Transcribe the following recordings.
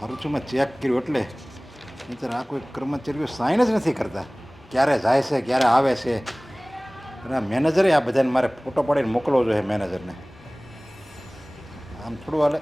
હારું છું મેં ચેક કર્યું એટલે. નહીંતર આ કોઈ કર્મચારીઓ સાઈન જ નથી કરતા. ક્યારે જાય છે, ક્યારે આવે છે. અને આ મેનેજરે આ બધાને મારે ફોટો પાડીને મોકલવો જોઈએ મેનેજરને આમ થોડું હાલે.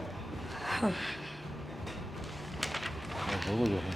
જોવું જોઈએ.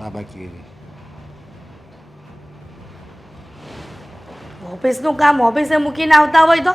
આ બાકી ઓફિસનું કામ ઓફિસે મૂકીને આવતા હોય તો?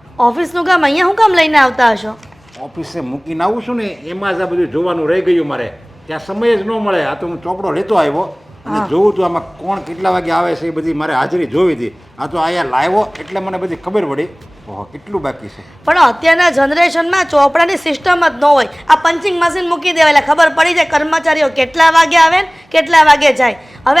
ઓફિસનું કામ અહીંયા હું કામ લઈને આવતા હશો? ઓફિસે મૂકીને આવું છું ને એમાં જ આ બધું જોવાનું રહી ગયું મારે. ત્યાં સમય જ ન મળે. આ તો હું ચોપડો લેતો આવ્યો અને. જોઉં તો આમાં કોણ કેટલા વાગે આવે છે એ બધી મારે હાજરી જોવી હતી. આ તો અહીંયા લાવ્યો એટલે મને બધી ખબર પડી. ઓહો કેટલું બાકી છે? પણ અત્યારના જનરેશનમાં ચોપડાની સિસ્ટમ જ ન હોય. આ પંચિંગ મશીન મૂકી દેવાય એટલે ખબર પડી જાય કર્મચારીઓ કેટલા વાગે આવે ને કેટલા વાગે જાય. હવે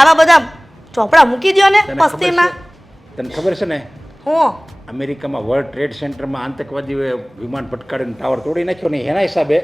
આવા બધા ચોપડા મૂકી દો ને પસ્તીમાં. તને ખબર છે ને? હું? અમેરિકામાં વર્લ્ડ ટ્રેડ સેન્ટરમાં આતંકવાદીઓએ વિમાન પટકાડીને ટાવર તોડી નાખ્યો ને એના હિસાબે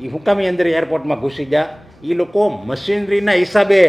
એ હુકામી અંદર એરપોર્ટમાં ઘૂસી ગયા. એ લોકો મશીનરીના હિસાબે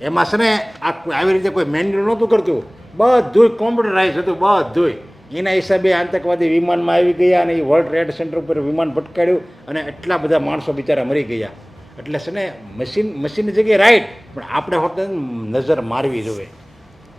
એમાં છે ને આ આવી રીતે કોઈ મેન્યુઅલ નહોતું કરતું. બધું કોમ્પ્યુટરાઇઝ હતું બધું એના હિસાબે આતંકવાદી વિમાનમાં આવી ગયા અને એ વર્લ્ડ ટ્રેડ સેન્ટર ઉપર વિમાન પટકાડ્યું અને એટલા બધા માણસો બિચારા મરી ગયા. એટલે છે ને મશીન, મશીનની જગ્યાએ રાઈટ પણ આપણે હોટલ નજર મારવી જોઈએ.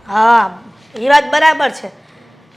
હા એ વાત બરાબર છે.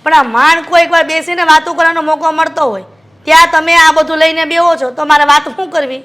પણ આ માણકો એકવાર બેસીને વાતો કરવાનો મોકો મળતો હોય ત્યાં તમે આ બધું લઈને બેહો છો તો મારે વાત શું કરવી?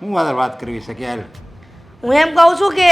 હું મારે વાત કરવી શકે યાર હું એમ કહું છું કે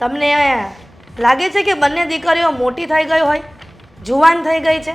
તમને લાગે છે કે બંને દીકરીઓ મોટી થઈ ગઈ હોય જુવાન થઈ ગઈ છે?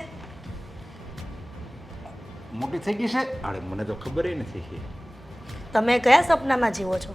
મોટી થઈ ગઈ છે? અરે મને તો ખબર નથી તમે કયા સપનામાં જીવો છો?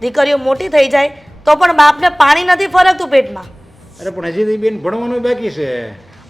દીકરીઓ મોટી થઈ જાય તો પણ બાપને પાણી નથી ફરકતું પેટમાં. અરે પણ હજી તો બેન ભણવાનું બાકી છે.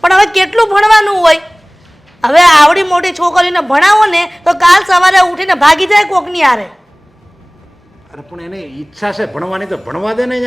પણ હવે કેટલું ભણવાનું હોય? હવે આવડી મોટી છોકરીને ભણાવો ને તો કાલ સવારે ઉઠીને ભાગી જાય કોકની હારે. અરે પણ એને ઈચ્છા છે ભણવાની તો ભણવા દે ને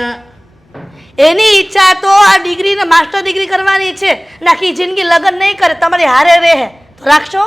એની ઈચ્છા તો આ ડિગ્રીને માસ્ટર ડિગ્રી કરવાની છે. નાખી જિંદગી લગ્ન નહીં કરે તમારી હારે રહે. તો રાખશો?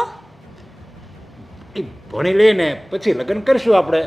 એ ભણી લઈને પછી લગ્ન કરશું આપણે.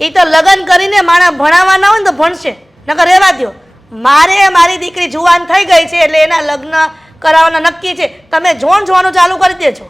એ તો લગ્ન કરીને માણસ ભણાવવાના હોય ને તો ભણશે. નકર રહેવા દ્યો. મારે મારી દીકરી જુવાન થઈ ગઈ છે એટલે એના લગ્ન કરાવવાના નક્કી છે. તમે જોન જોવાનું ચાલુ કરી દેજો.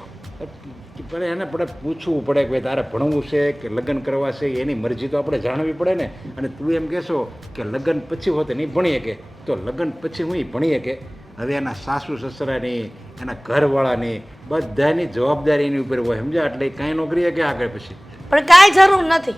પણ એને આપણે પૂછવું પડે કે તારે ભણવું છે કે લગ્ન કરવા છે એની મરજી તો આપણે જાણવી પડે ને. અને તું એમ કહેશો કે લગ્ન પછી હોતે નહીં ભણી શકે. તો લગ્ન પછી હું ભણી શકે. હવે એના સાસુ સસરાની એના ઘરવાળાની બધાની જવાબદારી એની ઉપર હોય સમજ્યા? એટલે કાંઈ નોકરી કે આગળ પછી. પણ કાંઈ જરૂર નથી.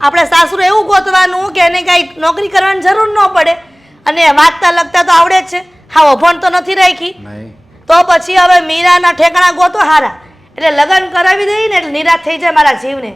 આપણે સાસુ એવું ગોતવાનું કે એને કાંઈ નોકરી કરવાની જરૂર ન પડે. અને વાંચતા લખતા તો આવડે જ છે. હા અભણ તો નથી રાખી નહીં. તો પછી હવે મીરાના ઠેકાણા ગોતો હારા. એટલે લગ્ન કરાવી દઈએ ને એટલે નિરાશ થઈ જાય મારા જીવને.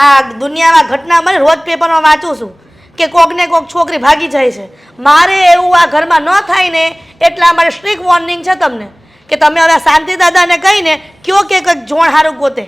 આ દુનિયામાં ઘટના મને રોજ પેપરમાં વાંચું છું કે કોકને કોક છોકરી ભાગી જાય છે. મારે એવું આ ઘરમાં ન થાય ને એટલા મારે સ્ટ્રીક વોર્નિંગ છે તમને. કે તમે હવે શાંતિ દાદાને કહીને કયો કે કંઈક જોણ હારું ગોતે.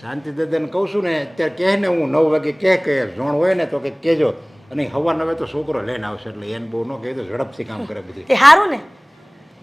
શાંતિ દાદાને કહું છું ને અત્યારે કહે ને હું નવ વાગે કહે કે જોણ હોય ને તો કે કહેજો. અને હવા નવે તો છોકરો લઈને આવશે એટલે એને બહુ ન કહે તો ઝડપથી કામ કરે બધું. તે સારું ને.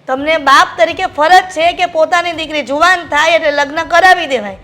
તમને બાપ તરીકે ફરજ છે કે પોતાની દીકરી જુવાન થાય એટલે લગ્ન કરાવી દેવાય.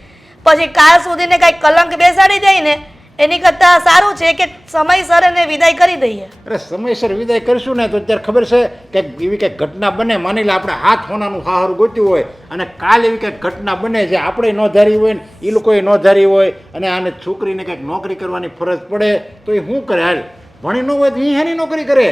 પછી કાલ સુધીને કાંઈ કલંક બેસાડી જાય ને એની કરતાં સારું છે કે સમયસર એને વિદાય કરી દઈએ. અરે સમયસર વિદાય કરશું ને તો અત્યારે ખબર છે કે એવી કંઈક ઘટના બને. માની લે આપણે હાથ હોનાનું હાહરું ગોત્યું હોય અને કાલ એવી કંઈક ઘટના બને છે આપણે ન ધારી હોય ને એ લોકોએ ન ધારી હોય અને આને છોકરીને કંઈક નોકરી કરવાની ફરજ પડે તો એ શું કરે હાલ? ભણી ન હોય તો એ એની નોકરી કરે?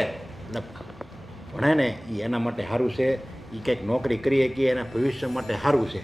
ભણે ને એ એના માટે સારું છે. એ કંઈક નોકરી કરી શકીએ એના ભવિષ્ય માટે સારું છે.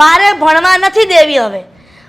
મારે ભણવા નથી દેવી હવે.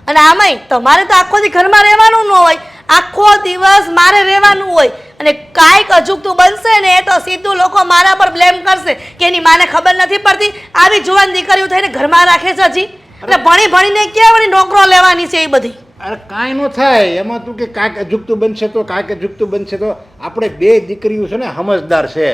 અને આમાંય તમારે તો આખો દી ઘરમાં રહેવાનું ન હોય. આખો દિવસ મારે રહેવાનું હોય. અને કાંઈક અજુગતું બનશે ને તો સીધું લોકો મારા પર બ્લેમ કરશે કે એની માને ખબર નથી પડતી. આવી જુવાન દીકરીઓ થઈને ઘરમાં રાખે છે હજી. એટલે ભણી ભણીને ક્યાં વળી નોકરો લેવાની છે એ બધી? અરે કાંઈ ન થાય. એમાં તું કે કાંઈક અજુગતું બનશે તો કાંઈક અજુગતું બનશે તો. આપણે બે દીકરીઓ છે ને સમજદાર છે.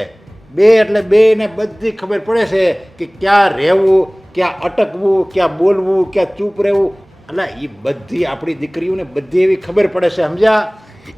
બે એટલે બે ને બધી ખબર પડે છે કે ક્યાં રહેવું ક્યાં અટકવું ક્યાં બોલવું ક્યાં ચૂપ રહેવું. એટલે એ બધી આપણી દીકરીઓને બધી એવી ખબર પડે છે સમજ્યા?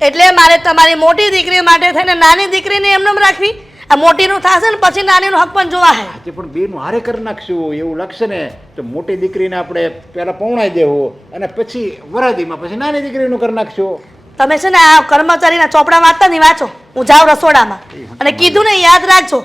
એટલે મારે તમારી મોટી દીકરી માટે થઈને નાની દીકરીને એમને એમ રાખવી? આ મોટીનું થશે ને પછી નાનીનું હક પણ જોવા હે. આજે પણ બેનું હારે કરી નાખશું એવું લાગશે ને તો મોટી દીકરીને આપણે પહેલાં પૌણાઈ દેવું અને પછી વરાદીમાં પછી નાની દીકરીનું કરી નાખશું. તમે છે ને આ કર્મચારીના ચોપડા વાંચતા નહીં વાંચો. હું જાઉં રસોડામાં. અને કીધું ને યાદ રાખજો.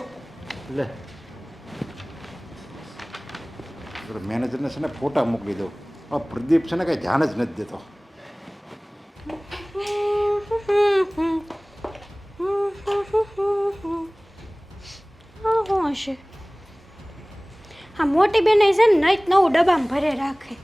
લે. મેનેજરને છે ને ફોટા મોકલી દઉં. આ પ્રદીપ છે ને કંઈ ધ્યાન જ નથી દેતો હશે? હા મોટી બેન છે ને નહીં નવું ડબ્બામાં ભરે રાખે.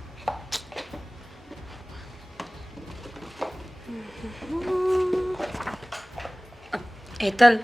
હેતલ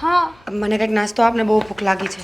હા. મને કંઈક નાસ્તો આપને બહુ ભૂખ લાગી છે.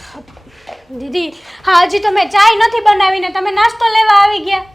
દીદી હા હજી તો મેં ચાય નથી બનાવીને તમે નાસ્તો લેવા આવી ગયા.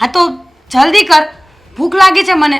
હા તો જલ્દી કર. ભૂખ લાગી છે મને.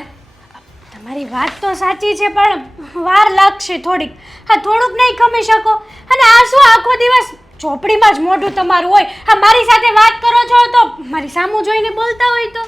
તમારી વાત તો સાચી છે પણ વાર લાગશે થોડીક. હા થોડુંક નહીં ખમી શકો. અને આ શું આખો દિવસ ચોપડીમાં જ મોઢું તમારું હોય? હા મારી સાથે વાત કરો છો તો મારી સામું જોઈને બોલતા હોય તો.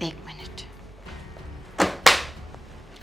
એક મિનિટ.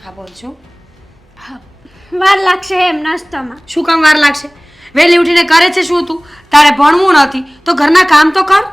હા બોલ છું હા વાર લાગશે એમ નાસ્તામાં. શું કામ વાર લાગશે? વહેલી ઉઠીને કરે છે શું તું? તારે ભણવું નથી. તો ઘરના કામ તો કર.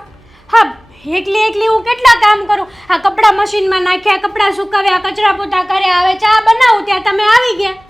હા એકલી એકલી હું કેટલા કામ કરું? આ કપડાં મશીનમાં નાખ્યા કપડાં સુકાવ્યા કચરા પોતા કર્યા હવે ચા બનાવું ત્યાં? તમે આવી ગયા?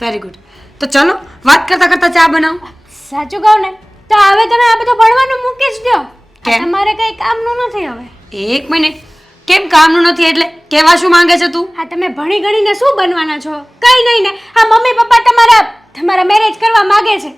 વેરી ગુડ તો ચલો વાત કરતા કરતા ચા બનાવો. સાચું કહું ને તો હવે તમે આ બધું ભણવાનું મૂકી જ દો? તમારે કઈ કામનું નથી હવે. એક મિનિટ. કેમ કામનું નથી એટલે? કેવા શું માંગે છે તું? હા તમે ભણી ગણીને શું બનવાના છો? કઈ નહીં ને હા મમ્મી પપ્પા તમારા તમારા મેરેજ કરવા માંગે છે.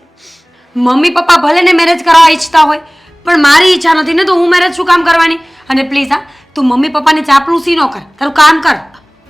મમ્મી પપ્પા ભલે ને મેરેજ કરવા ઈચ્છતા હોય પણ મારી ઈચ્છા નથી ને તો હું મેરેજ શું કામ કરવાની? અને પ્લીઝ હા તું મમ્મી પપ્પાને ચાપલુસી ન કર. તારું કામ કર.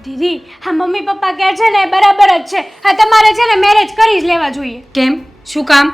દીદી હા મમ્મી પપ્પા કહે છે ને બરાબર જ છે. હા તમારે છે ને મેરેજ કરી જ લેવા જોઈએ. કેમ? શું કામ?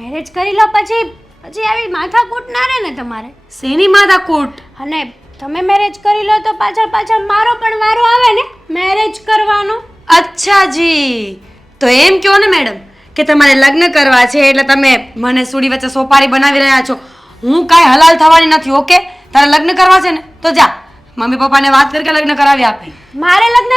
મેરેજ કરી લો પછી પછી આવી માથાકૂટ ના રહે ને તમારે. શેની માથા કૂટ અને તમે મેરેજ કરી લો તો પાછળ પાછળ મારો પણ વારો આવે ને મેરેજ કરવાનો. અચ્છા જી. તો એમ કહો ને મેડમ કે તમારે લગ્ન કરવા છે એટલે તમે મને સુડી વચ્ચે સોપારી બનાવી રહ્યા છો. હું કાંઈ હલાલ થવાની નથી ઓકે? તારે લગ્ન કરવા છે ને તો જા. મમ્મી પપ્પાને વાત કરી કે લગ્ન કરાવી આપે. મારે લગ્ન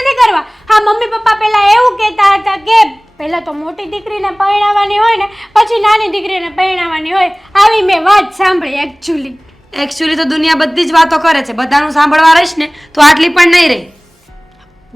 નથી કરવા. હા મમ્મી પપ્પા પહેલા એવું કહેતા હતા કે પહેલા તો મોટી દીકરીને પરણાવવાની હોય ને પછી નાની દીકરીને પરણાવવાની હોય. આવી મેં વાત સાંભળી એકચ્યુઅલી એકચ્યુઅલી તો દુનિયા બધી જ વાતો કરે છે. બધાનું સાંભળવા રહીશ ને તો આટલી પણ નહીં રહી.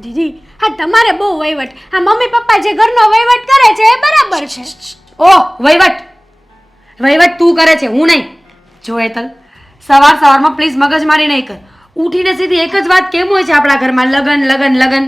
દીદી હા તમારે બહુ વહીવટ. હા મમ્મી પપ્પા જે ઘરનો વહીવટ કરે છે એ બરાબર છે. ઓહ વહીવટ. વહીવટ તું કરે છે હું નહીં. જો એતલ સવાર સવારમાં પ્લીઝ મગજમારી નહીં કર. ઉઠીને સીધી એક જ વાત કેમ હોય છે આપણા ઘરમાં? લગન લગન લગન.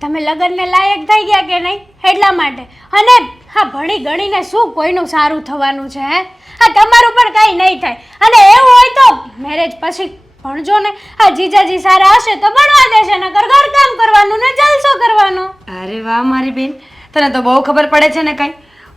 તમે લગનને લાયક થઈ ગયા કે નહીં? એટલા માટે. અને હા ભણી ગણીને શું કોઈનું સારું થવાનું છે હે? હા તમારું પણ કાંઈ નહીં થાય. અને એવું હોય તો મેરેજ પછી ભણજો ને હા જીજાજી સારા હશે તો ભણવા દેશે નકર ઘરકામ કરવાનું ને જલસો કરવાનો. અરે વાહ મારી બેન તને તો બહુ ખબર પડે છે ને કઈ.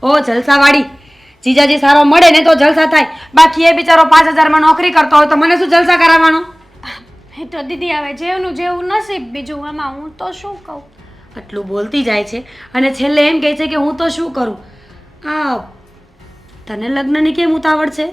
ઓ જલસાવાળી જીજાજી સારો મળે ને તો જલસા થાય. બાકી એ બિચારો પાંચ હજારમાં નોકરી કરતો હોય તો મને શું જલસા કરાવવાનો? એ તો દીદી હવે જેવનું જેવું નસીબ બીજું આમાં હું તો શું કહું? આટલું બોલતી જાય છે અને છેલ્લે એમ કહે છે કે હું તો શું કરું? આ તને લગ્નની કેમ ઉતાવળ છે?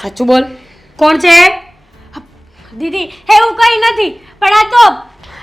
સાચું બોલ. કોણ છે? દીદી એવું કંઈ નથી પણ આ તો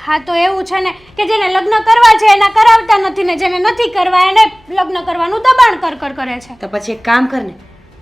હા તો એવું છે ને કે જેને લગ્ન કરવા છે એના કરાવતા નથી ને જેને નથી કરવા એને લગ્ન કરવાનું દબાણ કર કર કરે છે. તો પછી એક કામ કર ને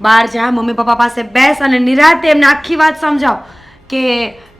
બહાર જા મમ્મી પપ્પા પાસે બેસ અને નિરાતે એમને આખી વાત સમજાવ કે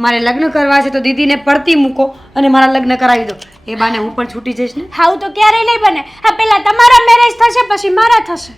મારે લગ્ન કરવા છે તો દીદીને પડતી મૂકો અને મારા લગ્ન કરાવી દો. એ બાને હું પણ છૂટી જઈશ ને? હા તો ક્યારેય નહીં બને. હા પહેલાં તમારા મેરેજ થશે પછી મારા થશે.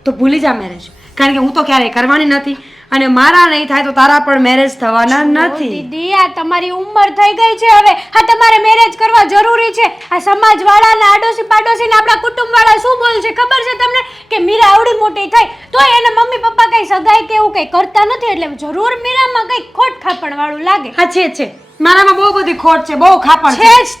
તો ભૂલી જા મેરેજ કારણ કે હું તો ક્યારેય કરવાની નથી. અને મારા નહીં થાય તો તારા પણ મેરેજ થવાના નથી. દીદી આ તમારી ઉંમર થઈ ગઈ છે હવે. હા તમારે મેરેજ કરવા જરૂરી છે. આ સમાજવાળા ને આડોશી પાડોશી ને આપણા કુટુંબવાળા શું બોલશે? ખબર છે તમને? કે મીરા આવડી મોટી થઈ તો એને મમ્મી પપ્પા કઈ સગાઈ કે એવું કઈ કરતા નથી એટલે જરૂર મીરામાં કઈ ખોટ ખાપણ વાળું લાગે. હા છે છે. મારામાં બહુ બધી ખોટ છે બહુ ખાપણ છે. છે જ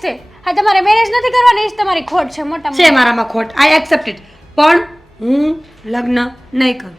તે. હા તમારે મેરેજ નથી કરવાની એ જ તમારી ખોટ છે મોટા છે મારામાં ખોટ. આઈ એક્સેપ્ટેડ પણ હું લગ્ન નહીં કરું.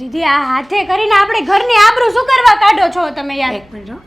દીદી આ હાથે કરીને આપણે ઘરની આબરૂ શું કરવા કાઢો છો તમે યાર. એક મિનિટ હો.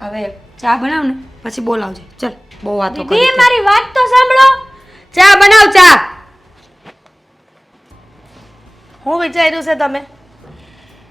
હવે ચા બનાવ ને પછી બોલાવજે. ચલ બહુ વાતો કરી દીદી મારી વાત તો સાંભળો. ચા બનાવ ચા. હું વિચાર્યું છે તમે?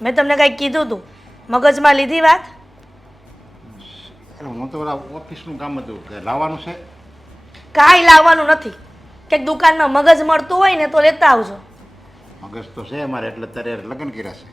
મેં તમને કંઈક કીધું હતું મગજમાં લીધી વાત? એટલે હું તો પેલા ઓફિસનું કામ હતું કે લાવવાનું છે? કાંઈ લાવવાનું નથી. કંઈક દુકાનમાં મગજ મળતું હોય ને તો લેતા આવજો. મગજ તો છે અમારે એટલે અત્યારે લગ્ન કર્યા છે.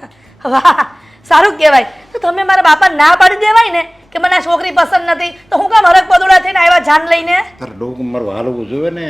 વાહ સારું કહેવાય. તો તમે મારા બાપા ના પાડી દેવાય ને કે મને આ છોકરી પસંદ નથી તો હું કામ હરક પદોડા થઈને આવ્યા જાન લઈને? તારે ડોક મારું હાલવું જોવે ને.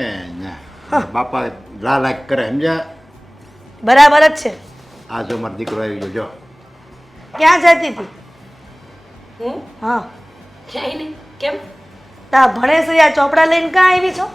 બાપા લા લાગ કરે સમજ્યા? બરાબર જ છે. આ જો મારો દીકરો આવી ગયો જો. ક્યાં જતી હતી? હું? હા. ક્યાંય નહીં. કેમ? તા ભણેશ આ ચોપડા લઈને ક્યાં આવી છો?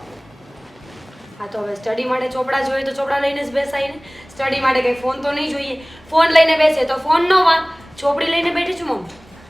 હા તો હવે સ્ટડી માટે ચોપડા જોઈએ તો ચોપડા લઈને જ બેસાય ને. સ્ટડી માટે કંઈ ફોન તો નહીં જોઈએ. ફોન લઈને બેસે તો ફોન નો વા. ચોપડી લઈને બેઠી છું મમ્મી.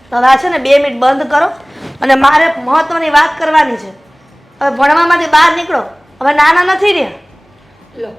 તમે આ છે ને બે મિનિટ બંધ કરો. અને મારે મહત્વની વાત કરવાની છે. હવે ભણવામાંથી બહાર નીકળો. હવે નાના નથી રહ્યા. લો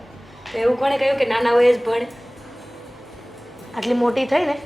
તો એવું કોણે કહ્યું કે નાના હોય જ ભણે? આટલી મોટી થઈ ને.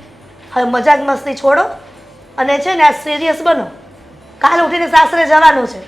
હવે મજાક મસ્તી છોડો. અને છે ને આ સિરિયસ બનો. કાલ ઉઠીને સાસરે જવાનું છે.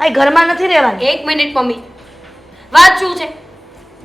અહીં ઘરમાં નથી રહેવાનું. એક મિનિટ મમ્મી. વાત શું છે?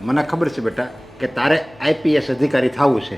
મને ખબર છે બેટા કે તારે આઈપીએસ અધિકારી થવું છે.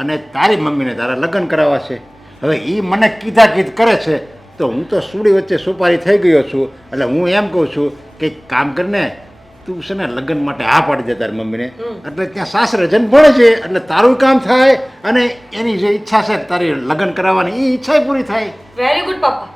અને તારી મમ્મીને તારા લગ્ન કરાવવા છે. હવે એ મને કીધા કીધ કરે છે તો હું તો સુડી વચ્ચે સોપારી થઈ ગયો છું. એટલે હું એમ કહું છું કે કામ કરીને તું છે ને લગ્ન માટે હા પાડી દે તારી મમ્મીને. એટલે ત્યાં સાસરે જન ભણે છે એટલે તારું કામ થાય અને એની જે ઈચ્છા છે તારી લગ્ન કરાવવાની એ ઈચ્છા પૂરી થાય. વેરી ગુડ પપ્પા.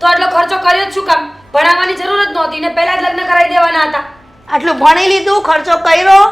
તો આટલો ખર્ચો કર્યો જ શું કામ? ભણાવવાની જરૂર જ નહોતી ને પહેલા જ લગ્ન કરાવી દેવાના હતા. આટલું ભણી લીધું ખર્ચો કર્યો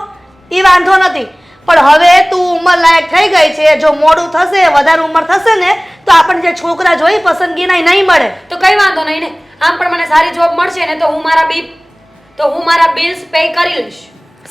એ વાંધો નથી. પણ હવે તું ઉંમર લાયક થઈ ગઈ છે જો મોડું થશે વધારે ઉંમર થશે ને તો આપણને જે છોકરા જોઈ પસંદગીના નહીં મળે. તો કઈ વાંધો નહીં ને? આમ પણ મને સારી જોબ મળશે ને તો હું મારા બી તો હું મારા બિલ્સ પે કરી લઈશ.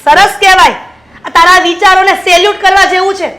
સરસ કહેવાય. આ તારા વિચારોને સેલ્યુટ કરવા જેવું છે.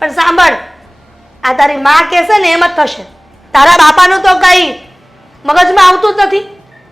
પણ સાંભળ આ તારી માં કહેશે ને એમ જ થશે. તારા બાપાનું તો કઈ મગજમાં આવતું જ નથી.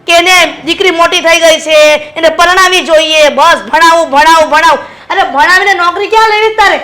કે એને દીકરી મોટી થઈ ગઈ છે એને પરણાવી જોઈએ બસ ભણાવું ભણાવું ભણાવું. અરે ભણાવીને નોકરી ક્યાં લેવી તારે?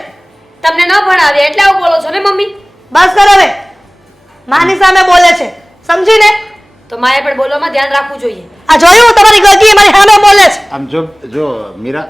તમને ન ભણાવી એટલે આવું બોલો છો ને મમ્મી? બસ કર હવે. માની સામે બોલે છે. સમજીને તો માએ પણ બોલવામાં ધ્યાન રાખવું જોઈએ. આ જોયું તમારી ગલતી મારી સામે બોલે છે. આમ જો જો મીરા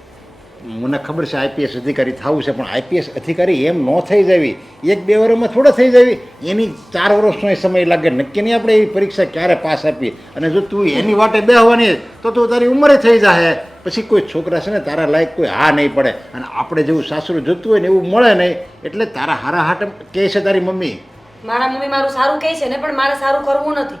મને ખબર છે આઈપીએસ અધિકારી થવું છે, પણ આઈપીએસ અધિકારી એમ ન થઈ જવી. એક બે વર્ષમાં થોડા થઈ જવી. એની ચાર વર્ષનો સમય લાગે. નક્કી નહીં આપણે એ પરીક્ષા ક્યારે પાસ આપી અને જો તું એની વાટે બેહવાની તો તું તારી ઉંમરે થઈ જાય પછી કોઈ છોકરા છે ને, તારા લાયક કોઈ હા નહીં પડે. અને આપણે જેવું સાસરું જોતું હોય ને એવું મળે નહીં, એટલે તારા હારા હાટ કહે છે તારી મમ્મી. મારા મમ્મી મારું સારું કહે છે ને, પણ મારે સારું કરવું નથી.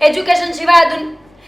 એજ્યુકેશન સિવાય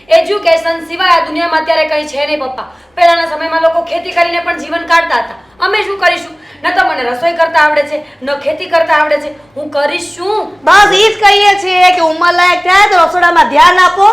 એજ્યુકેશન સિવાય આ દુનિયામાં અત્યારે કંઈ છે નહીં પપ્પા. પહેલાના સમયમાં લોકો ખેતી કરીને પણ જીવન કાઢતા હતા. અમે શું કરીશું? ન તો મને રસોઈ કરતા આવડે છે ન ખેતી કરતા આવડે છે. હું કરીશ શું? બસ ઈ જ કહીએ છીએ કે ઉંમર લાયક થાય તો રસોડામાં ધ્યાન આપો.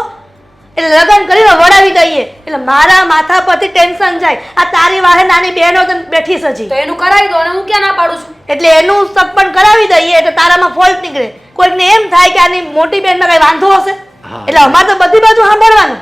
એટલે લગ્ન કરીને વડાવી દઈએ. એટલે મારા માથા પરથી ટેન્શન જાય. આ તારી વાહે નાની બહેનો બેઠી સજી તો એનું કરાવી દો અને હું ક્યાં ના પાડું છું? એટલે એનું સપન કરાવી દઈએ એટલે તારામાં ફોલ્ટ નીકળે. કોઈકને એમ થાય કે આની મોટી બહેનમાં કઈ વાંધો હશે? હા. એટલે અમારે તો બધી બાજુ સાંભળવાનું.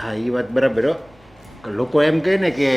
હા એ વાત બરાબર હો. લોકો એમ કહે ને કે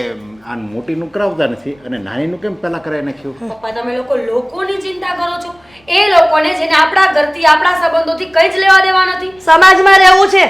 આ મોટીનું કરાવતા નથી અને નાનીનું કેમ પહેલાં કરાવી નાખ્યું? પપ્પા તમે લોકો લોકોની ચિંતા કરો છો. એ લોકોને જેને આપણા ઘરથી આપણા સંબંધોથી કંઈ જ લેવા દેવા નથી. સમાજમાં રહેવું છે.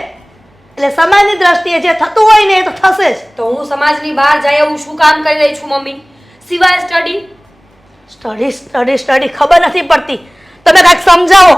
એટલે સમાજની દ્રષ્ટિએ જે થતું હોય ને એ તો થશે જ. તો હું સમાજની બહાર જાય એવું શું કામ કરી રહી છું મમ્મી? સિવાય સ્ટડી સ્ટડી સ્ટડી સ્ટડી ખબર નથી પડતી. તમે કાંઈક સમજાવો.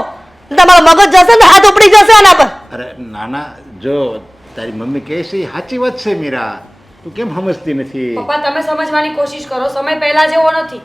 તમારો મગજ જશે ને હાથ ઉપડી જશે આના પર. અરે નાના જો તારી મમ્મી કહે છે સાચી વાત છે મીરા. તું કેમ સમજતી નથી? પપ્પા તમે સમજવાની કોશિશ કરો. સમય પહેલા જેવો નથી.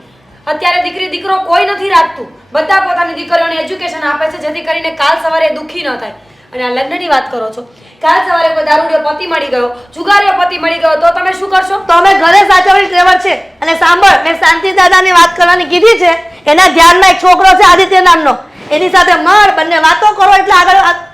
અત્યારે દીકરી દીકરો કોઈ નથી રાખતું. બધા પોતાની દીકરીઓને એજ્યુકેશન આપે છે જેથી કરીને કાલ સવારે દુખી ન થાય. અને આ લગ્નની વાત કરો છો. કાલ સવારે કોઈ દારૂડિયો પતિ મળી ગયો જુગારીઓ પતિ મળી ગયો તો તમે શું કરશો? તો અમે ઘરે સાચવણી ટ્રેવર છે. અને સાંભળ મેં શાંતિ દાદાની વાત કરવાની કીધી છે. એના ધ્યાનમાં એક છોકરો છે આદિત્ય નામનો. એની સાથે મળ બંને વાતો કરો એટલે આગળ વાત-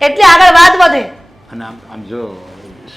એટલે આગળ વાત વધે. અને આમ આમ જો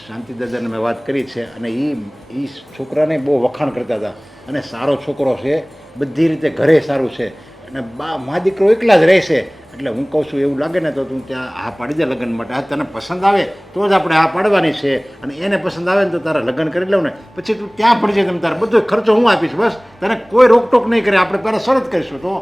શાંતિ દાદાને મેં વાત કરી છે અને એ એ છોકરાને બહુ વખાણ કરતા હતા. અને સારો છોકરો છે બધી રીતે ઘરે સારું છે. અને બા મા દીકરો એકલા જ રહેશે એટલે હું કહું છું એવું લાગે ને તો તું ત્યાં હા પાડી દે લગ્ન માટે. આ તને પસંદ આવે તો જ આપણે હા પાડવાની છે. અને એને પસંદ આવે ને તો તારા લગ્ન કરી લઉં ને. પછી તું ત્યાં પડજે જાય તમે તારે બધો ખર્ચો હું આપીશ. બસ તને કોઈ રોકટોક નહીં કરે. આપણે પહેલાં શરત કરીશું તો.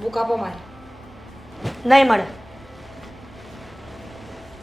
બુક આપો મારે. નહીં મળે.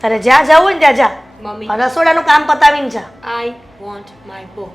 તારે જ્યાં જવું હોય ને ત્યાં જા. મમ્મી. રસોડાનું કામ પતાવીને જા. આઈ વોન્ટ માય બુક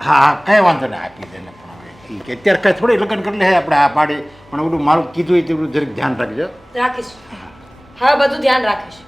હા કઈ વાંધો નહીં આપી દે ને પણ હવે. કે અત્યારે કઈ થોડી લગ્ન કરી લે આપણે આ પાડી પણ ઓલું મારું કીધું તેવું જરીક ધ્યાન રાખજો. રાખીશ. હા બધું ધ્યાન રાખીશ.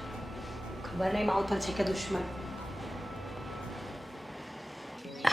ખબર નહીં માવતર છે કે દુશ્મન.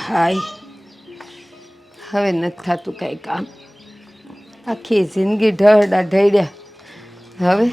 હાય. હવે નથી થતું કાંઈ કામ. આખી જિંદગી ઢળડા ઢળ્યા. હવે?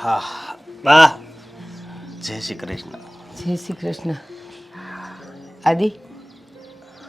હા બા. જય શ્રી કૃષ્ણ. જય શ્રી કૃષ્ણ. આદિ?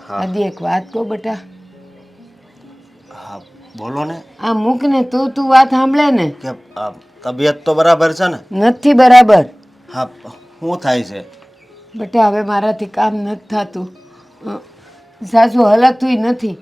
આદિ એક વાત કહો બેટા. બોલો ને. આ મૂક ને તું તું વાત સાંભળે ને. કે તબિયત તો બરાબર છે ને? નથી બરાબર. હા શું થાય છે? બેટા હવે મારાથી કામ નથી થતું. સાસુ હલકતું નથી.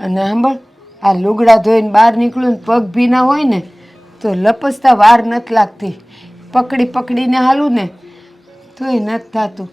અને સાંભળ આ લુગડા ધોઈને બહાર નીકળું ને પગ ભીના હોય ને, તો લપસતા વાર નથી લાગતી. પકડી પકડીને હાલું ને, તોય નથી થતું.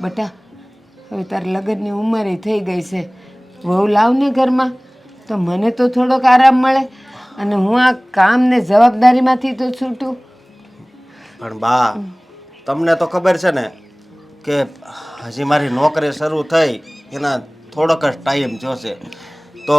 બટા, હવે તારા લગ્નની ઉંમરે થઈ ગઈ છે. વહુ લાવ ને ઘરમાં, તો મને તો થોડોક આરામ મળે અને હું આ કામને જવાબદારીમાંથી તો છૂટું. પણ બા, તમને તો ખબર છે ને કે હજી મારી નોકરી શરૂ થઈ, એના થોડોક જ ટાઈમ જોશે. તો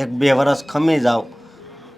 એક બે વર્ષ ખમી જાવ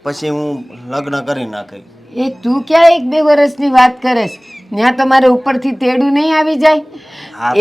પછી હું લગ્ન કરી નાખી. એ તું ક્યાં એક બે વર્ષની વાત કરેશ? ત્યાં તમારે ઉપરથી તેડું નહીં આવી જાય?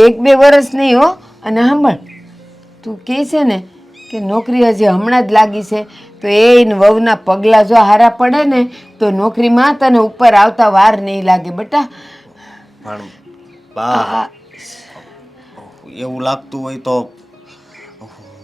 એક બે વર્ષ નહીં હો અને સાંભળ તું કહે છે ને કે નોકરી હજી હમણાં જ લાગી છે તો એ વહુના પગલાં જો હારા પડે ને તો નોકરીમાં તને ઉપર આવતા વાર નહીં લાગે બેટા. પણ બા એવું લાગતું હોય તો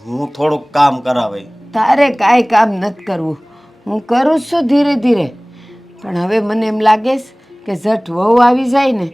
હું થોડુંક કામ કરાવે. તારે કાંઈ કામ નથી કરવું. હું કરું છું ધીરે ધીરે. પણ હવે મને એમ લાગે કે ઝટ વહુ આવી જાય ને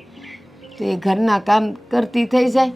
તો એ ઘરના કામ કરતી થઈ જાય.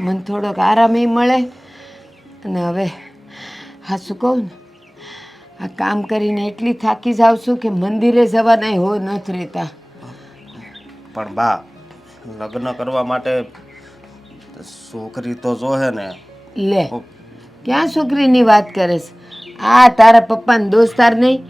મને થોડોક આરામય મળે. અને હવે હા શું કહું ને આ કામ કરીને એટલી થાકી જાઉં છું કે મંદિરે જવાના હો નથી રહેતા. પણ બા લગ્ન કરવા માટે છોકરી તો જોહે ને. લે. ક્યાં છોકરીની વાત કરે છે? આ તારા પપ્પાને દોસ્તાર નહીં.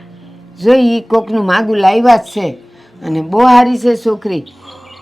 જોઈ એ કોકનું માગું લાવ્યા જ છે અને બહુ સારી છે છોકરી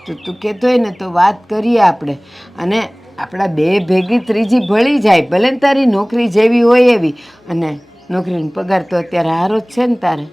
તો તું કહેતો હોય ને તો વાત કરીએ આપણે. અને આપણા બે ભેગી ત્રીજી ભળી જાય ભલે ને તારી નોકરી જેવી હોય એવી. અને નોકરીનો પગાર તો અત્યારે સારો જ છે ને તારે.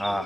હા.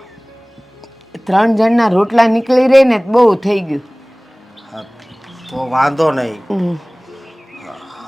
ત્રણ જણના રોટલા નીકળી રહે ને બહુ થઈ ગયું. તો વાંધો નહીં.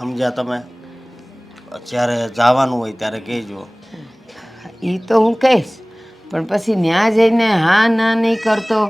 સમજ્યા તમે? જ્યારે જવાનું હોય ત્યારે કહેજો. એ તો હું કહીશ પણ પછી ન્યા જઈને હા ના નહીં કરતો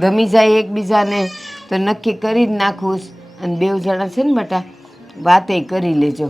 ગમી જાય એકબીજાને તો નક્કી કરી જ નાખું અને બેવ જણા છે ને બટા વાતે કરી લેજો.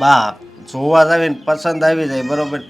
બા જોવા જ આવીને પસંદ આવી જાય બરોબર?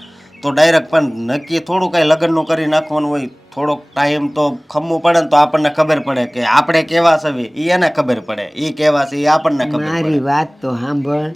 તો ડાયરેક્ટ પણ નક્કી થોડું કાંઈ લગ્નનું કરી નાખવાનું હોય થોડોક ટાઈમ તો ખમવું પડે ને તો આપણને ખબર પડે કે આપણે કેવા છે એ એને ખબર પડે. એ કેવા છે એ આપણને ખબર મારી વાત તો સાંભળ.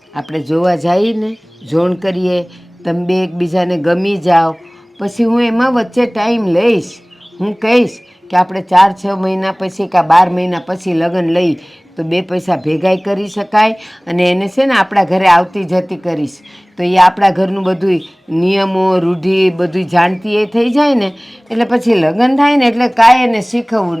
આપણે જોવા જઈએ ને, જોણ કરીએ, તમે બે એકબીજાને ગમી જાઓ, પછી હું એમાં વચ્ચે ટાઈમ લઈશ. હું કહીશ કે આપણે ચાર, છ મહિના પછી કાં બાર મહિના પછી લગ્ન લઈ, તો બે પૈસા ભેગાઈ કરી શકાય અને એને છે ને આપણા ઘરે આવતી જતી કરીશ. તો એ આપણા ઘરનું બધું નિયમો, રૂઢિ બધું જાણતી એ થઈ જાય ને, એટલે પછી લગ્ન થાય ને એટલે કાંઈ એને શીખવવું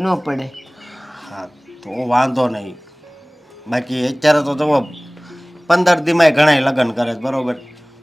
ન પડે. હા, તો વાંધો નહીં. બાકી અત્યારે તો જુઓ પંદર દીમાય ઘણાય લગ્ન કરે છે બરોબર.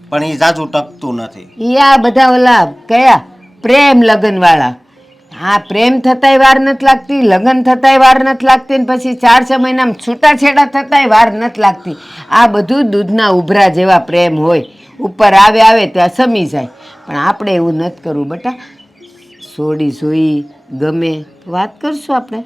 પણ એ જાજુ ટકતું નથી. ઈ આ બધા ઓલા કયા? પ્રેમ લગ્ન વાળા હા પ્રેમ થતાંય વાર નથી લાગતી લગ્ન થતાય વાર નથી લાગતી ને પછી ચાર છ મહિનામાં છૂટાછેડા થતાંય વાર નથી લાગતી. આ બધું દૂધના ઉભરા જેવા પ્રેમ હોય. ઉપર આવે આવે ત્યાં સમી જાય. પણ આપણે એવું નથી કરવું બેટા. સોડી જોઈ ગમે. વાત કરશું આપણે.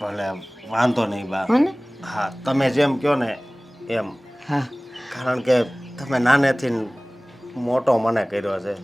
ભલે વાંધો નહીં બા. હા તમે જેમ કહો ને એમ. હા. કારણ કે તમે નાનેથી મોટો મને કર્યો છે.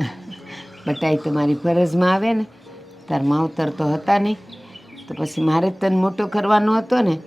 બટાઈ તમારી ફરજમાં આવે ને તાર માવતર તો હતા નહીં. તો પછી મારે તને મોટો કરવાનો હતો ને.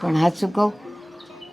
પણ સાચું કહું?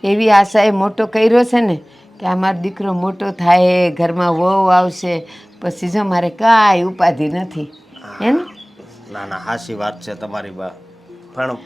એવી આશાએ મોટો કર્યો છે ને કે આ મારો દીકરો મોટો થાય ઘરમાં વહુ આવશે પછી જો મારે કાંઈ ઉપાધિ નથી. હે. ને ના ના હાસી વાત છે તમારી બા. પણ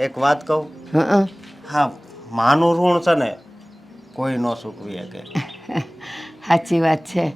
એક વાત કહું? હં. હા માનું ઋણ છે ને કોઈ ન ચૂકવી શકે. સાચી વાત છે.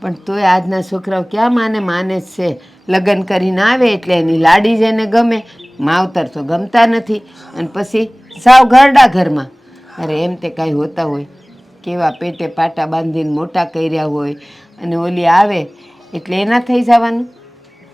પણ તોય આજના છોકરાઓ ક્યાં માને માને જ છે. લગ્ન કરીને આવે એટલે એની લાડી જ એને ગમે. માવતર તો ગમતા નથી. અને પછી સાવ ઘરડા ઘરમાં. અરે એમ તે કાંઈ હોતા હોય. કેવા પેટે પાટા બાંધીને મોટા કર્યા હોય. અને ઓલી આવે એટલે એના થઈ જવાનું.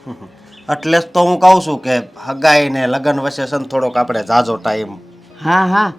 એટલે જ તો હું કહું છું કે હગાઈ ને લગ્ન વચ્ચે થોડોક આપણે જાજો ટાઈમ હા હા.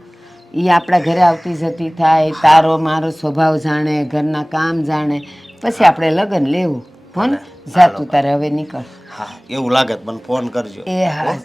એ આપણા ઘરે આવતી જતી થાય તારો મારો સ્વભાવ જાણે ઘરના કામ જાણે પછી આપણે લગ્ન લેવું. હો ને? જા તારે હવે નીકળ. હા એવું લાગે મને ફોન કરજો. એ હા.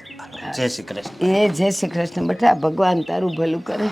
જય શ્રી કૃષ્ણ. એ જય શ્રી કૃષ્ણ. બેટા ભગવાન તારું ભલું કરે.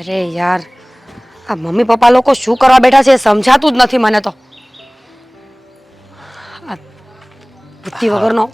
અરે યાર આ મમ્મી પપ્પા લોકો શું કરવા બેઠા છે એ સમજાતું જ નથી મને તો. આ બુદ્ધિ વગરનો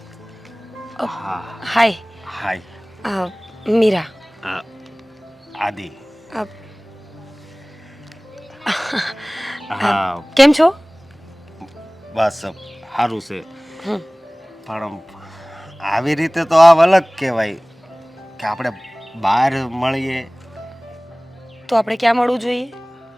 હાય. હાય અ, મીરા આ, આદિ અ, હા કેમ છો? બસ સારું છે. હમ. પણ આવી રીતે તો આ અલગ કહેવાય કે આપણે બહાર મળીએ. તો આપણે ક્યાં મળવું જોઈએ?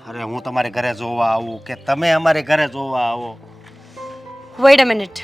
અરે હું તમારે ઘરે જોવા આવું કે તમે અમારે ઘરે જોવા આવો? વેઇટ અ મિનિટ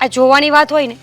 આ જોવાની વાત હોય ને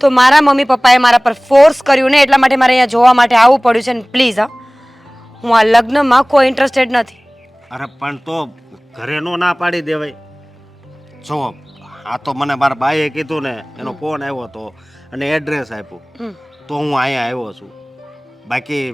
તો મારા મમ્મી પપ્પાએ મારા પર ફોર્સ કર્યું ને એટલા માટે મારે અહીંયા જોવા માટે આવવું પડ્યું છે ને પ્લીઝ હા. હું આ લગ્નમાં કોઈ ઇન્ટરેસ્ટેડ નથી. અરે પણ તો ઘરે નો ના પાડી દેવાય. જો આ તો મને મારા બાઈએ કીધું ને એનો ફોન આવ્યો હતો અને એડ્રેસ આપ્યું. તો હું અહીંયા આવ્યો છું. બાકી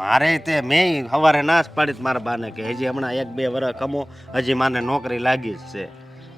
મારે તે મેં સવારે ના જ પાડી મારા બાને કે હજી હમણાં એક બે વર્ષ કમો હજી માને નોકરી લાગી જ છે.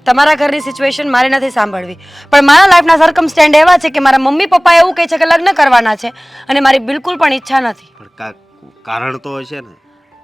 તમારા ઘરની સિચ્યુએશન મારે નથી સાંભળવી. પણ મારા લાઈફના સરકમસ્ટેન્ડ એવા છે કે મારા મમ્મી પપ્પા એવું કહે છે કે લગ્ન કરવાના છે અને મારી બિલકુલ પણ ઈચ્છા નથી. પણ કા કારણ તો હશે ને.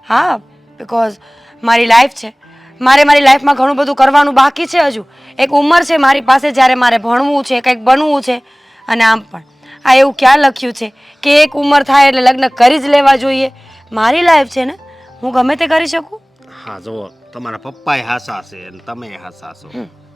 હા બિકોઝ મારી લાઈફ છે. મારે મારી લાઈફમાં ઘણું બધું કરવાનું બાકી છે હજુ. એક ઉંમર છે મારી પાસે જ્યારે મારે ભણવું છે કંઈક બનવું છે અને આમ પણ. આ એવું ક્યાં લખ્યું છે કે એક ઉંમર થાય એટલે લગ્ન કરી જ લેવા જોઈએ. મારી લાઈફ છે ને? હું ગમે તે કરી શકું? હા જુઓ. તમારા પપ્પાએ હાસા છે અને તમે હાસા છો.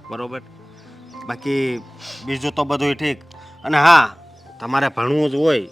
બરોબર? બાકી બીજું તો બધું ઠીક. અને હા તમારે ભણવું જ હોય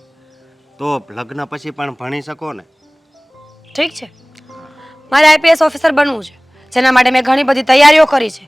તો લગ્ન પછી પણ ભણી શકો ને. ઠીક છે. મારે આઈપીએસ ઓફિસર બનવું છે જેના માટે મેં ઘણી બધી તૈયારીઓ કરી છે.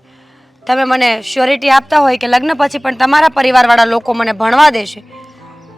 તમે મને શ્યોરિટી આપતા હોય કે લગ્ન પછી પણ તમારા પરિવારવાળા લોકો મને ભણવા દેશે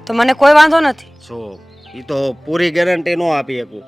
તો મને કોઈ વાંધો નથી. જો એ તો પૂરી ગેરંટી ન આપી શકું.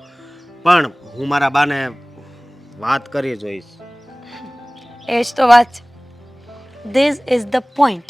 પણ હું મારા બાને વાત કરી જોઈશ. એ જ તો વાત છે. ધીસ ઇઝ ધ પોઈન્ટ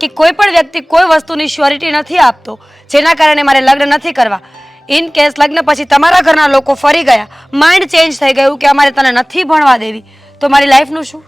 કે કોઈ પણ વ્યક્તિ કોઈ વસ્તુની શ્યોરિટી નથી આપતો જેના કારણે મારે લગ્ન નથી કરવા. ઇન કેસ લગ્ન પછી તમારા ઘરના લોકો ફરી ગયા માઇન્ડ ચેન્જ થઈ ગયું કે અમારે તને નથી ભણવા દેવી તો મારી લાઈફનું શું?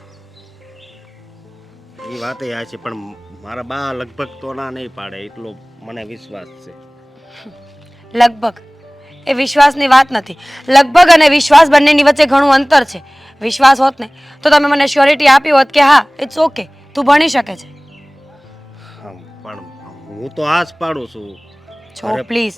એ વાત એ છે પણ મારા બા લગભગ તો ના નહીં પાડે એટલો મને વિશ્વાસ છે. લગભગ. એ વિશ્વાસની વાત નથી. લગભગ અને વિશ્વાસ બંનેની વચ્ચે ઘણું અંતર છે. વિશ્વાસ હોત ને તો તમે મને શ્યોરિટી આપી હોત કે હા ઇટ્સ ઓકે તું ભણી શકે છે. પણ હું તો આ જ પાડું છું. છો પ્લીઝ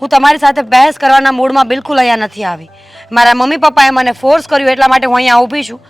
હું તમારી સાથે બહેસ કરવાના મૂડમાં બિલકુલ અહીંયા નથી આવી. મારા મમ્મી પપ્પાએ મને ફોર્સ કર્યું એટલા માટે હું અહીંયા ઊભી છું.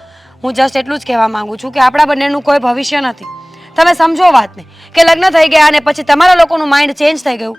હું જસ્ટ એટલું જ કહેવા માંગુ છું કે આપણા બંનેનું કોઈ ભવિષ્ય નથી. તમે સમજો વાતને કે લગ્ન થઈ ગયા અને પછી તમારા લોકોનું માઇન્ડ ચેન્જ થઈ ગયું.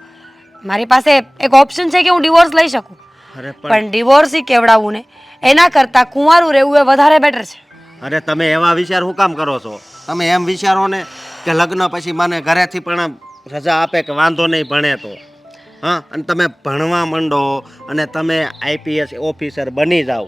મારી પાસે એક ઓપ્શન છે કે હું ડિવોર્સ લઈ શકું. અરે પણ પણ ઈ કેવડાવવું ને? એના કરતાં કુંવારું રહેવું એ વધારે બેટર છે. અરે તમે એવા વિચાર શું કામ કરો છો? તમે એમ વિચારો ને કે લગ્ન પછી મને ઘરેથી પણ રજા આપે કે વાંધો નહીં ભણે તો. હા અને તમે ભણવા માંડો અને તમે આઈપીએસ ઓફિસર બની જાઓ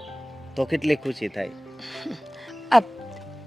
તો કેટલી ખુશી થાય?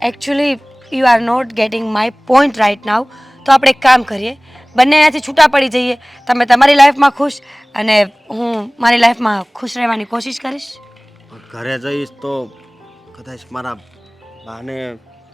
Actually you are not getting my point right now તો આપણે એક કામ કરીએ. બંને એનાથી છૂટા પડી જઈએ. તમે તમારી લાઈફમાં ખુશ અને હું મારી લાઈફમાં ખુશ રહેવાની કોશિશ કરીશ. ઘરે જઈશ તો કદાચ મારા બાને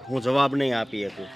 હું જવાબ નહીં આપી શકું.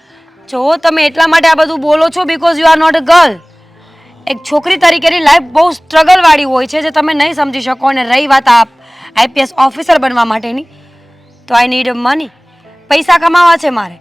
જો તમે એટલા માટે આ બધું બોલો છો because you are not a girl એક છોકરી તરીકેની લાઈફ બહુ સ્ટ્રગલવાળી હોય છે જે તમે નહીં સમજી શકો અને રહી વાત આપ આઈપીએસ ઓફિસર બનવા માટેની. તો આઈ નીડ મની પૈસા કમાવા છે મારે.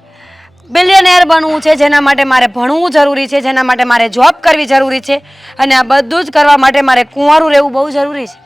બિલિયનેર બનવું છે જેના માટે મારે ભણવું જરૂરી છે જેના માટે મારે જોબ કરવી જરૂરી છે અને આ બધું જ કરવા માટે મારે કુંવારું રહેવું બહુ જરૂરી છે.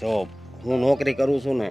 જો હું નોકરી કરું છું ને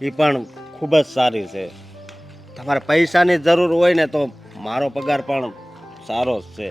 એ પણ ખૂબ જ સારી છે. તમારે પૈસાની જરૂર હોય ને તો મારો પગાર પણ સારો જ છે.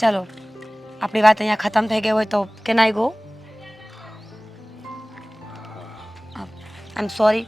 ચલો આપણી વાત અહીંયા ખતમ થઈ ગઈ હોય તો can I go I am sorry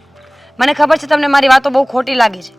મને ખબર છે તમને મારી વાતો બહુ ખોટી લાગી છે.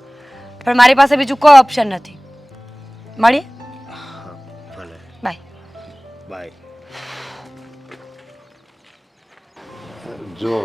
પણ મારી પાસે બીજું કોઈ ઓપ્શન નથી. મળીએ? ભલે. બાય બાય જો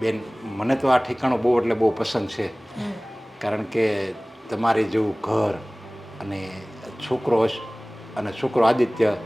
બેન મને તો આ ઠેકાણું બહુ એટલે બહુ પસંદ છે. કારણ કે તમારી જેવું ઘર અને છોકરો અને છોકરો આદિત્ય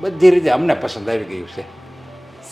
બધી રીતે અમને પસંદ આવી ગયું છે.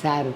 સારું.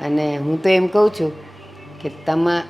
અને હું તો એમ કહું છું કે તમા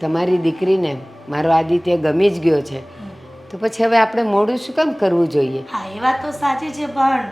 તમારી દીકરીને મારો આદિત્ય ગમી જ ગયો છે. તો પછી હવે આપણે મોડું શું કામ કરવું જોઈએ? હા એ વાત તો સાચી છે પણ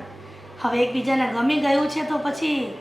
હવે એકબીજાને ગમી ગયું છે તો પછી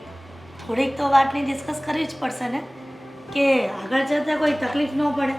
થોડીક તો વાતની ડિસ્કસ કરવી જ પડશે ને? કે આગળ જતાં કોઈ તકલીફ ન પડે.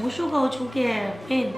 હું શું કહું છું કે બેન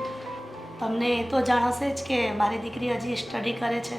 તમને એ તો જાણ હશે જ કે મારી દીકરી હજી સ્ટડી કરે છે.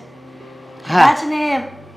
કદાચ ને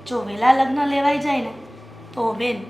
જો વહેલા લગ્ન લેવાઈ જાય ને તો બેન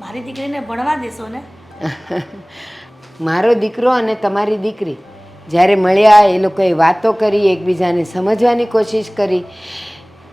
મારી દીકરીને ભણવા દેશો ને? મારો દીકરો અને તમારી દીકરી. જ્યારે મળ્યા, એ લોકોએ વાતો કરી, એકબીજાને સમજવાની કોશિશ કરી.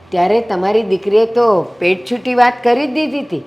ત્યારે તમારી દીકરીએ તો પેટ છૂટી વાત કરી જ દીધી હતી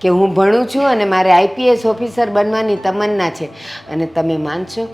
કે હું ભણું છું અને મારે આઈપીએસ ઓફિસર બનવાની તમન્ના છે. અને તમે માનશો?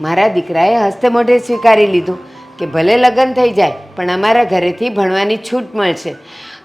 મારા દીકરાએ હસ્તે મોઢે સ્વીકારી લીધું કે ભલે લગ્ન થઈ જાય, પણ અમારા ઘરેથી ભણવાની છૂટ મળશે.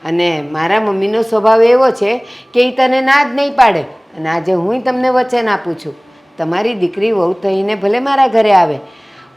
અને મારા મમ્મીનો સ્વભાવ એવો છે કે એ તને ના જ નહીં પાડે. અને આજે હું તમને વચન આપું છું. તમારી દીકરી વહુ થઈને ભલે મારા ઘરે આવે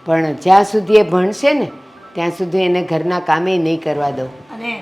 પણ જ્યાં સુધી એ ભણશે ને ત્યાં સુધી એને ઘરના કામે નહીં કરવા દઉં. અને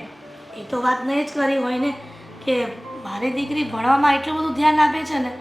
એ તો વાત નહીં જ કરી હોય ને કે મારી દીકરી ભણવામાં એટલું બધું ધ્યાન આપે છે ને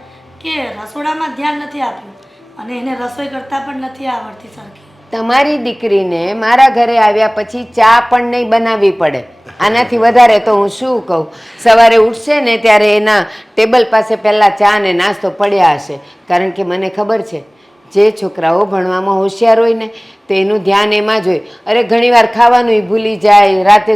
કે રસોડામાં ધ્યાન નથી આપ્યું અને એને રસોઈ કરતાં પણ નથી આવડતી સરખી. તમારી દીકરીને મારા ઘરે આવ્યા પછી ચા પણ નહીં બનાવવી પડે. આનાથી વધારે તો હું શું કહું? સવારે ઉઠશે ને ત્યારે એના ટેબલ પાસે પહેલાં ચા ને નાસ્તો પડ્યા હશે. કારણ કે મને ખબર છે, જે છોકરાઓ ભણવામાં હોશિયાર હોય ને, તો એનું ધ્યાન એમાં જ હોય. અરે, ઘણીવાર ખાવાનું ભૂલી જાય, રાતે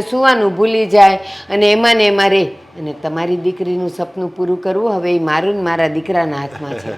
સૂવાનું ભૂલી જાય, અને એમાં ને એમાં રહે અને તમારી દીકરીનું સપનું પૂરું કરવું હવે એ મારું ને મારા દીકરાના હાથમાં છે.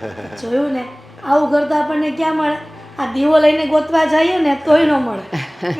જોયું ને? આવું કરતા આપણને ક્યાં મળે? આ દીવો લઈને ગોતવા જઈએ ને તોય ન મળે.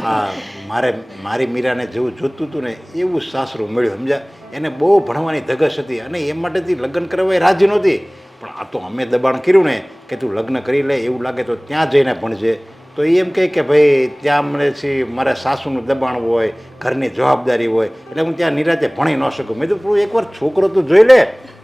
હા, મારે, મારી મીરાને જેવું જોતું હતું ને એવું સાસરું મળ્યું, સમજ્યા? એને બહુ ભણવાની ધગશ હતી અને એ માટેથી લગ્ન કરવા રાજી નહોતી. પણ આ તો અમે દબાણ કર્યું ને કે તું લગ્ન કરી લે, એવું લાગે તો ત્યાં જઈને ભણજે. તો એ એમ કહે કે ભાઈ, ત્યાં મને છે મારા સાસુનું દબાણ હોય, ઘરની જવાબદારી હોય, એટલે હું ત્યાં નિરાતે ભણી ન શકું. મેં તો એકવાર છોકરો તો જોઈ લે.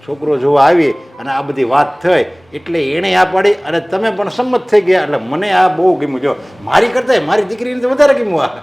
છોકરો જોવા આવી અને આ બધી વાત થઈ એટલે એણે આ પાડી અને તમે પણ સંમત થઈ ગયા. એટલે મને આ બહુ ગમ્યું. જો મારી કરતાં મારી દીકરીને તો વધારે ગમ્યું આ.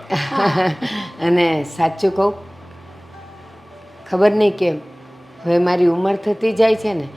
અને સાચું કહું ખબર નહીં કેમ હવે મારી ઉંમર થતી જાય છે ને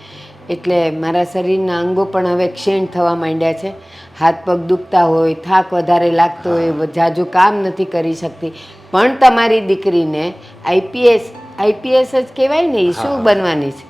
એટલે મારા શરીરના અંગો પણ હવે ક્ષીણ થવા માંડ્યા છે. હાથ પગ દુખતા હોય થાક વધારે લાગતો હોય જાજુ કામ નથી કરી શકતી. પણ તમારી દીકરીને આઈપીએસ આઈપીએસ જ કહેવાય ને એ શું બનવાની છે.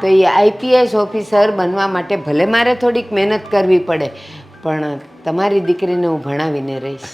તો એ આઈપીએસ ઓફિસર બનવા માટે ભલે મારે થોડીક મહેનત કરવી પડે પણ તમારી દીકરીને હું ભણાવીને રહીશ.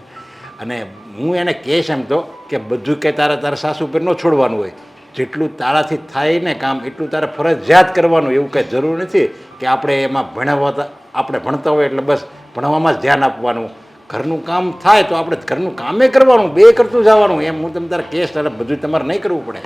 અને હું એને કહેશ એમ તો કે બધું કે તારે તારા સાસુ પર ન છોડવાનું હોય. જેટલું તારાથી થાય ને કામ એટલું તારે ફરજિયાત કરવાનું એવું કંઈ જરૂર નથી કે આપણે એમાં ભણાવતા આપણે ભણતા હોય એટલે બસ ભણવામાં જ ધ્યાન આપવાનું. ઘરનું કામ થાય તો આપણે ઘરનું કામે કરવાનું બે કરતું જવાનું. એમ હું તમે તારે કેસ તારે બધું તમારે નહીં કરવું પડે.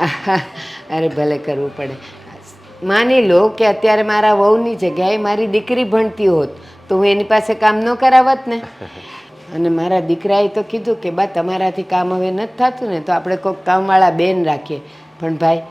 અરે ભલે કરવું પડે. માની લો કે અત્યારે મારા વહુની જગ્યાએ મારી દીકરી ભણતી હોત તો હું એની પાસે કામ ન કરાવત ને. અને મારા દીકરાએ તો કીધું કે બા તમારાથી કામ હવે નથી થતું ને તો આપણે કોઈક કામવાળા બેન રાખીએ. પણ ભાઈ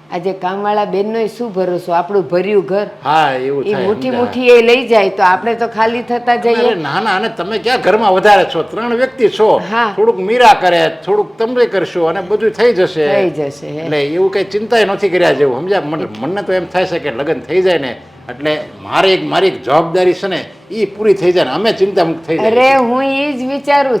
આજે કામવાળા બેનનો શું ભરોસો? આપણું ભર્યું ઘર. હા એવું એ મુઠ્ઠી મુઠ્ઠી એ લઈ જાય તો આપણે તો ખાલી થતા જઈએ. ના ના અને તમે ક્યાં ઘરમાં વધારે છો? ત્રણ વ્યક્તિ છો. થોડુંક મીરા કરે થોડુંક તમે કરશો અને બધું થઈ જશે. થઈ જશે એટલે એવું કઈ ચિંતા નથી કર્યા જેવું સમજ્યા? મને તો એમ થાય છે કે લગ્ન થઈ જાય ને એટલે મારે એક મારી એક જવાબદારી છે ને એ પૂરી થઈ જાય ને અમે ચિંતા મુક્ત થઈ જાય અરે હું એ જ વિચારું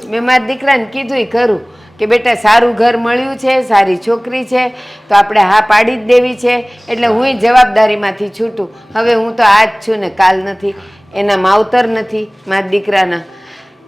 છું મેં મારા દીકરાને કીધું ખરું. કે બેટા સારું ઘર મળ્યું છે સારી છોકરી છે તો આપણે હા પાડી જ દેવી છે. એટલે હું જવાબદારીમાંથી છૂટું. હવે હું તો આ જ છું ને કાલ નથી એના માવતર નથી મારા દીકરાના.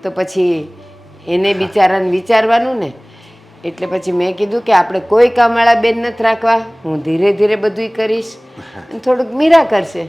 તો પછી એને બિચારાને વિચારવાનું ને. એટલે પછી મેં કીધું કે આપણે કોઈ કામવાળા બેન નથી રાખવા. હું ધીરે ધીરે બધુંય કરીશ. અને થોડુંક મીરા કરશે.